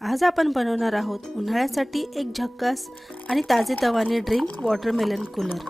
आज आपण बनवणार आहोत उन्हाळ्यासाठी एक झक्कास आणि ताजेतवाने ड्रिंक वॉटरमेलन कूलर.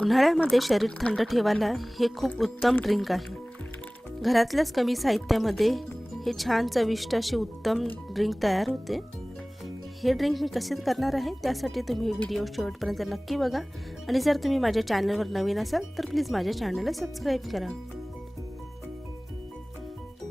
उन्हाळ्यामध्ये शरीर थंड ठेवायला हे खूप उत्तम ड्रिंक आहे. घरातल्याच कमी साहित्यामध्ये हे छान चविष्ट असे उत्तम ड्रिंक तयार होते. हे ड्रिंक मी कसे करणार आहे त्यासाठी तुम्ही व्हिडिओ शेवटपर्यंत नक्की बघा आणि जर तुम्ही माझ्या चॅनलवर नवीन असाल तर प्लीज माझ्या चॅनलला सबस्क्राईब करा.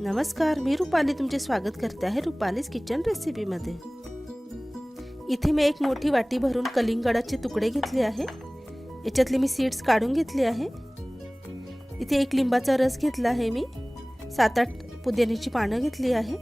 नमस्कार मी रुपाली तुमचे स्वागत करते आहे रुपालीज किचन रेसिपीमध्ये इथे मी एक मोठी वाटी भरून कलिंगडाचे तुकडे घेतले आहे. याच्यातले मी सीड्स काढून घेतले आहे. इथे एक लिंबाचा रस घेतला आहे मी. सात आठ पुदिन्याची पानं घेतली आहे.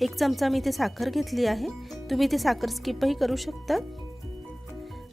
एक चमचा मी इथे साखर घेतली आहे. तुम्ही इथे साखर स्किपही करू शकता.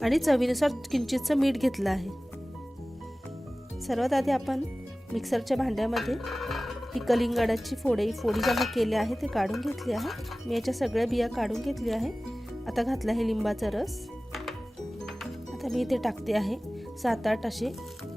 आणि चवीनुसार किंचितचं मीठ घेतलं आहे. सर्वात आधी आपण मिक्सरच्या भांड्यामध्ये ही कलिंगडाची फोडे फोडी ज्या केल्या आहे ते काढून घेतली आहे. मी याच्या सगळ्या बिया काढून घेतली आहे. आता घातला आहे लिंबाचा रस. आता मी इथे टाकते आहे सात आठ असे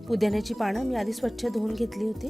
पुदिन्याची पानं. मी आधी स्वच्छ धुवून घेतली होती.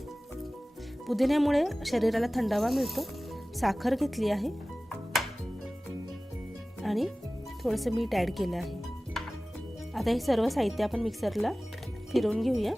पुदिन्यामुळे शरीराला थंडावा मिळतो. साखर घेतली आहे. आणि थोडंसं मीठ ॲड केलं आहे. आता हे सर्व साहित्य आपण मिक्सरला फिरवून घेऊया.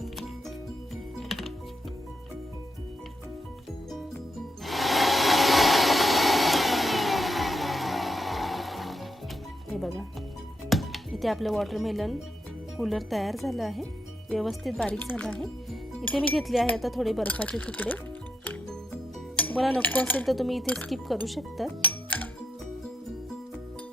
बघा. इथे आपलं वॉटरमेलन कूलर तयार झालं आहे. व्यवस्थित बारीक झालं आहे. इथे मी घेतले आहे आता थोडे बर्फाचे तुकडे. तुम्हाला नको असेल तर तुम्ही इथे स्किप करू शकता.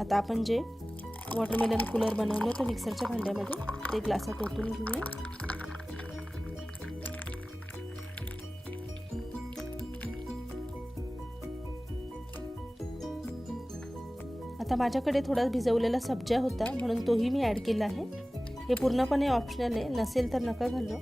आता आपण जे वॉटरमेलन कूलर बनवलं होतं मिक्सरच्या भांड्यामध्ये ते ग्लासात ओतून घेऊया. आता माझ्याकडे थोडा भिजवलेला सब्जा होता म्हणून तोही मी ॲड केला आहे. हे पूर्णपणे ऑप्शनल आहे नसेल तर नका घालू.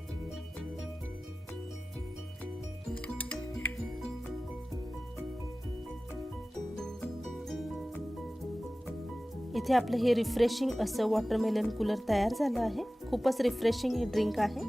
इथे आपलं हे रिफ्रेशिंग असं वॉटरमेलन कूलर तयार झालं आहे. खूपच रिफ्रेशिंग हे ड्रिंक आहे.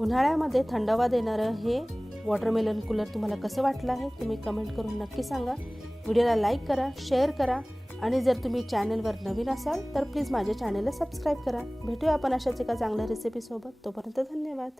उन्हाळ्यामध्ये थंडावा देणारं हे वॉटरमेलन कूलर तुम्हाला कसं वाटलं आहे तुम्ही कमेंट करून नक्की सांगा. व्हिडिओला लाईक करा शेअर करा. आणि जर तुम्ही चॅनलवर नवीन असाल तर प्लीज माझ्या चॅनलला सबस्क्राईब करा. भेटूया आपण अशाच एका चांगल्या रेसिपीसोबत तोपर्यंत धन्यवाद.